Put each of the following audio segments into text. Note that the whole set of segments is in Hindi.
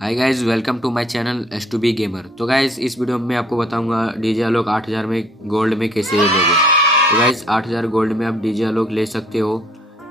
Hi guys welcome to my channel S two B gamer तो गाइज़ इस वीडियो में आपको बताऊँगा डीजे आलोक 8000 में गोल्ड में कैसे लोगे। तो गाइज़ 8000 गोल्ड में आप डीजे आलोक ले सकते हो।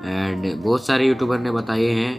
एंड बहुत सारे यूट्यूबर ने बताए हैं।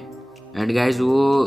एंड गाइज़ वो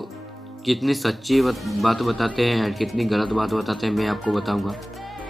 कितनी सच्ची बात बताते हैं एंड कितनी गलत बात बताते हैं मैं आपको बताऊँगा।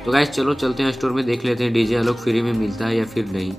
तो गाइज़ चलो चलते हैं स्टोर में, देख लेते हैं डीजे आलोक फ्री में मिलता है या फिर नहीं।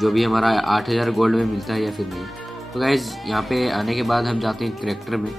जो भी हमारा आठ हज़ार गोल्ड में मिलता है या फिर नहीं। तो गाइज़ यहाँ पे आने के बाद हम जाते हैं करेक्टर में।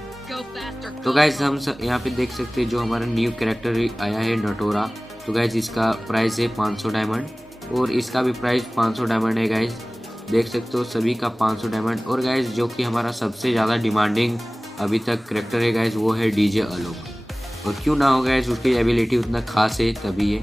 तो गाइज़ हम यहाँ पे देख सकते हैं जो हमारा न्यू कैरेक्टर आया है नटोरा तो गाइज़ इसका प्राइस है 500 डायमंड और इसका भी प्राइस 500 डायमंड है गाइज़ देख सकते हो सभी का 500 डायमंड और गाइज़ जो कि हमारा सबसे ज़्यादा डिमांडिंग अभी तक करेक्टर है गाइज़ वो है डीजे अलोक और क्यों ना हो गाइज़ उसकी एबिलिटी उतना खास है तभी है।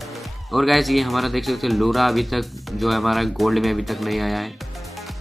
और गाइज़ ये हमारा देख सकते हो लोरा अभी तक जो हमारा गोल्ड में अभी तक नहीं आया है।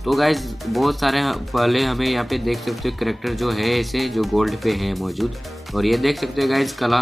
तो गाइज़ बहुत सारे पहले हमें यहाँ पे देख सकते हो करेक्टर जो है ऐसे, जो गोल्ड पे है मौजूद। और ये देख सकते हो गाइज़ कला।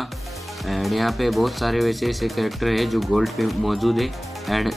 एंड यहाँ पे बहुत सारे वैसे ऐसे करेक्टर है जो गोल्ड पे मौजूद है। एंड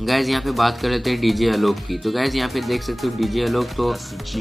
गाइज़ यहाँ पे बात कर लेते हैं डीजे आलोक की। तो गाइज़ यहाँ पे देख सकते हो डीजे आलोक तो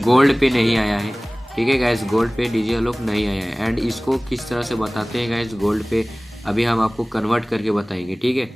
गोल्ड पे नहीं आया है। ठीक है गाइज़ गोल्ड पे डीजे आलोक नहीं आया है। एंड इसको किस तरह से बताते हैं गाइज़ गोल्ड पे? अभी हम आपको कन्वर्ट करके बताएँगे। ठीक है?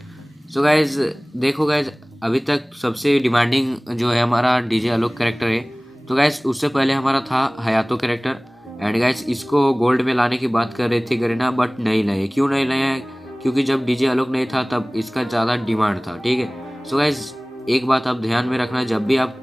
सो गाइज़ देखो गाइज़ अभी तक सबसे डिमांडिंग जो है हमारा डीजे आलोक करेक्टर है। तो गैस उससे पहले हमारा था हयातो करेक्टर एंड गैस इसको गोल्ड में लाने की बात कर रहे थे करीना बट नहीं लाए। क्यों नहीं लाए? क्योंकि जब डीजे आलोक नहीं था, तब इसका ज़्यादा डिमांड था, ठीक है? सो गैस एक बात आप ध्यान में रखना, जब भी आप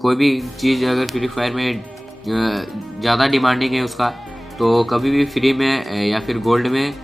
कोई भी चीज़ अगर फ्री फायर में ज़्यादा डिमांडिंग है उसका तो कभी भी फ्री में या फिर गोल्ड में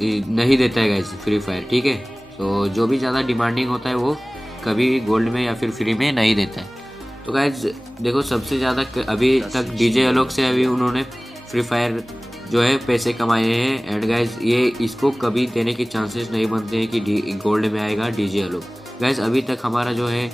नहीं देता है गैस फ्री फायर ठीक है? तो जो भी ज़्यादा डिमांडिंग होता है वो कभी भी गोल्ड में या फिर फ्री में नहीं देता है। तो गाइज़ देखो सबसे ज़्यादा अभी तक डीजे अलग से अभी उन्होंने फ्री फायर जो है पैसे कमाए हैं। एंड गाइज़ ये इसको कभी देने के चांसेस नहीं बनते हैं कि गोल्ड में आएगा डीजे अलग गाइज़ अभी तक हमारा जो है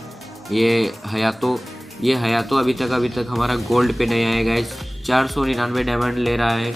ये हयातो ये हयातो अभी तक अभी तक हमारा गोल्ड पे नहीं आएगा गाइज़ चार सौ निन्यानवे डायमंड ले रहा है।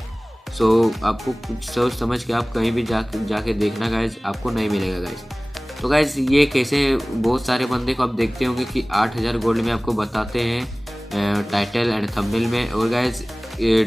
सो आपको कुछ सोच समझ के आप कहीं भी जा जाके देखना गाइज़ आपको नहीं मिलेगा गाइज़ तो गाइज़ ये कैसे बहुत सारे बंदे को आप देखते होंगे कि 8000 गोल्ड में आपको बताते हैं टाइटल एंड थंबनेल में। और गाइज़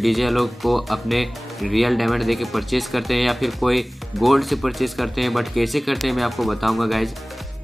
डीजे लोग को अपने रियल डायमंड दे के करते हैं या फिर कोई गोल्ड से परचेज करते हैं बट कैसे करते हैं, मैं आपको बताऊँगा गाइज़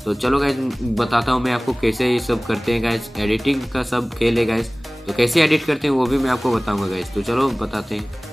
तो चलो गाइज़ बताता हूँ मैं आपको कैसे ये सब करते हैं गाइज़ एडिटिंग का सब खेल है गाइज़ तो कैसे एडिट करते हैं, वो भी मैं आपको बताऊँगा गाइज़ तो चलो, बताते हैं।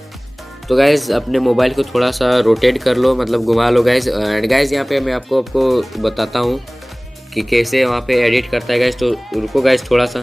तो गाइज़ अपने मोबाइल को थोड़ा सा रोटेट कर लो मतलब घुमा लो गाइज़ एंड गाइज़ यहाँ पे मैं आपको आपको बताता हूँ कि कैसे वहाँ पे एडिट करता है गाइज़ तो रुको गाइज़ थोड़ा सा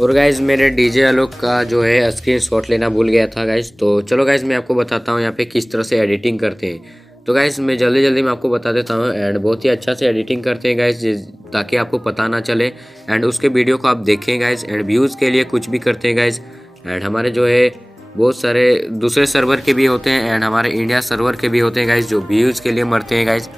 और गाइज़ मैंने डीजे आलोक का जो है स्क्रीन शॉट लेना भूल गया था गाइज़ तो चलो गाइज़ मैं आपको बताता हूँ यहाँ पे किस तरह से एडिटिंग करते हैं. तो गाइज़ मैं जल्दी जल्दी मैं आपको बता देता हूँ एंड बहुत ही अच्छा से एडिटिंग करते हैं गाइज़ ताकि आपको पता ना चले. एंड उसके वीडियो को आप देखें गाइज़ एंड व्यूज़ के लिए कुछ भी करते हैं गाइज़ एंड हमारे जो है बहुत सारे दूसरे सर्वर के भी होते हैं एंड हमारे इंडिया सर्वर के भी होते हैं गाइज़ जो व्यूज़ के लिए मरते हैं गाइज़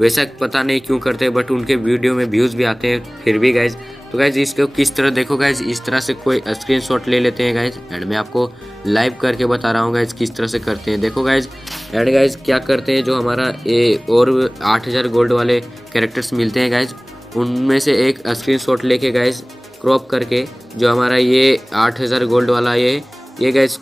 वैसा पता नहीं क्यों करते बट उनके वीडियो में व्यूज़ भी आते हैं, फिर भी गाइज़ तो गाइज़ इसको किस तरह देखो गाइज़ इस तरह से कोई स्क्रीन ले लेते हैं गाइज़ एंड मैं आपको लाइव करके बता रहा हूँ गाइज़ किस तरह से करते हैं. देखो गाइज़ एंड गाइज़ क्या करते हैं जो हमारा ए और आठ हज़ार गोल्ड वाले कैरेक्टर्स मिलते हैं गाइज़ उनमें से एक स्क्रीन लेके गाइज़ क्रॉप करके जो हमारा ये आठ हज़ार गोल्ड वाला ये ये गैस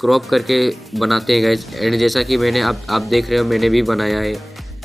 क्रॉप करके बनाते हैं गैस एंड जैसा कि मैंने आप आप देख रहे हो, मैंने भी बनाया है.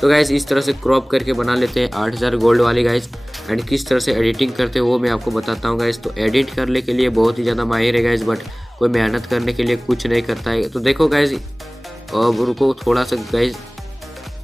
तो गैस इस तरह से क्रॉप करके बना लेते हैं आठ हज़ार गोल्ड वाली गैस एंड किस तरह से एडिटिंग करते हैं वो मैं आपको बताता हूँ गैस तो एडिट करने के लिए बहुत ही ज़्यादा माहिर है गैस बट कोई मेहनत करने के लिए कुछ नहीं करता है. तो देखो गैस अब रुको थोड़ा सा गैस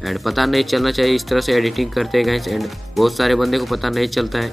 एंड पता नहीं चलना चाहिए इस तरह से एडिटिंग करते हैं गैस एंड बहुत सारे बंदे को पता नहीं चलता है.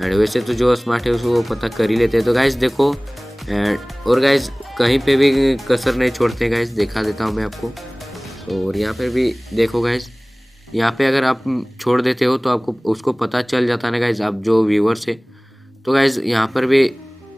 एंड वैसे तो जो स्मार्ट है उसको पता कर ही लेते हैं. तो गैस देखो. एंड और गैस कहीं पे भी कसर नहीं छोड़ते गैस दिखा देता हूँ मैं आपको। और यहाँ पर भी देखो गैस यहाँ पे अगर आप छोड़ देते हो तो आपको, उसको पता चल जाता ना गैस आप जो व्यूवर्स है। तो गैस यहाँ पर भी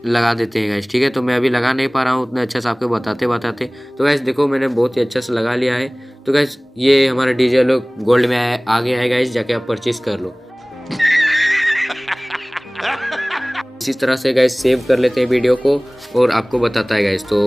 लगा देते हैं गैस ठीक है? तो मैं अभी लगा नहीं पा रहा हूँ, उतना अच्छा से आपको बताते बताते। तो गैस देखो, मैंने बहुत ही अच्छा से लगा लिया है। तो गैस ये हमारा डीजे लोग गोल्ड में आए आगे आएगा इस जाके आप परचेज कर लो। इसी तरह से गैस सेव कर लेते हैं वीडियो को और आपको बताता है गैस तो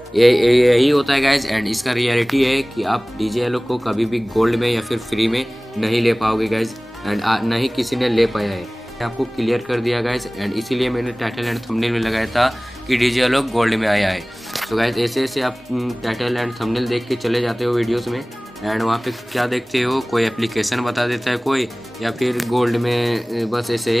ये यही होता है गैस एंड इसका रियलिटी है कि आप डीजे लोग को कभी भी गोल्ड में या फिर फ्री में नहीं ले पाओगे गैस एंड ना ही किसी ने ले पाया है। आपको क्लियर कर दिया गैस एंड इसीलिए मैंने टाइटल एंड थंबनेल में लगाया था कि डीजे लोग गोल्ड में आया है। तो गाइज़ ऐसे ऐसे आप टाइटल एंड थंबनेल देख के चले जाते हो वीडियोस में। एंड वहाँ पे क्या देखते हो? कोई एप्लीकेशन बता देता है कोई? या फिर गोल्ड में बस ऐसे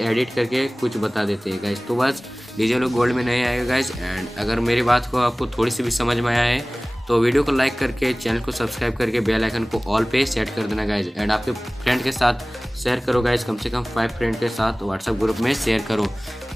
एडिट करके कुछ बता देते हैं गाइज़ तो बस डीजे लोग गोल्ड में नहीं आएगा गाइज़ एंड अगर मेरी बात को आपको थोड़ी सी भी समझ में आया है तो वीडियो को लाइक करके चैनल को सब्सक्राइब करके बेल आइकन को ऑल पे सेट कर देना गाइज़ एंड आपके फ्रेंड के साथ शेयर करो गाइज़ कम से कम फाइव फ्रेंड के साथ व्हाट्सअप ग्रुप में शेयर करो.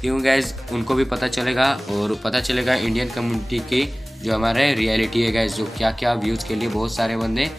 क्यों गाइज़ उनको भी पता चलेगा और पता चलेगा इंडियन कम्युनिटी की जो हमारे रियलिटी है गाइज़ जो क्या क्या व्यूज़ के लिए बहुत सारे बंदे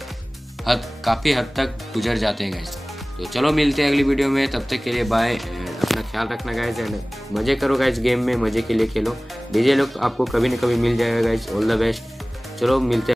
हद, काफ़ी हद तक गुजर जाते हैं गाइज़ तो चलो मिलते हैं अगली वीडियो में, तब तक के लिए बाय अपना ख्याल रखना गाइज़ एंड मज़े करो गाइज़ गेम में, मज़े के लिए खेलो। डीजे लोग आपको कभी ना कभी मिल जाएगा गाइज़ ऑल द बेस्ट चलो मिलते